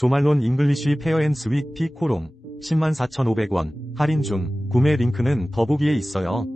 조말론 잉글리쉬 페어 앤 스윗 피 코롱 104,500원 할인 중 구매 링크는 더보기에 있어요.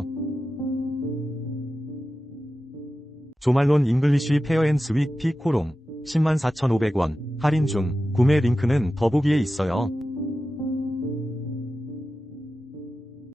조말론 잉글리쉬 페어 앤 스윗 피 코롱 104,500원 할인 중 구매 링크는 더보기에 있어요.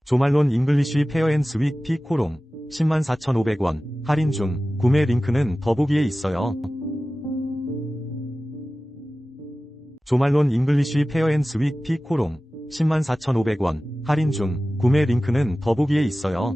조말론 잉글리쉬 페어 앤 스윗 피 코롱 104,500원 할인 중 구매 링크는 더보기에 있어요. 조말론 잉글리쉬 페어 앤 스윗 피 코롱 104,500원 할인 중 구매 링크는 더보기에 있어요.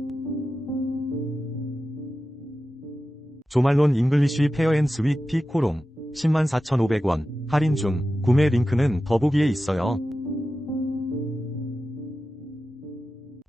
조말론 잉글리쉬 페어 앤 스윗 피 코롱 104,500원 할인 중 구매 링크는 더보기에 있어요.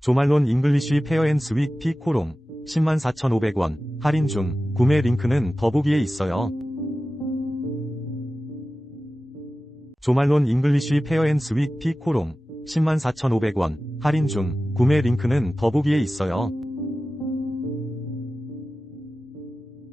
조말론 잉글리쉬 페어 앤 스윗 피 코롱 104,500원 할인 중 구매 링크는 더보기에 있어요. 조말론 잉글리쉬 페어 앤 스윗 피 코롱 104,500원 할인 중 구매 링크는 더보기에 있어요.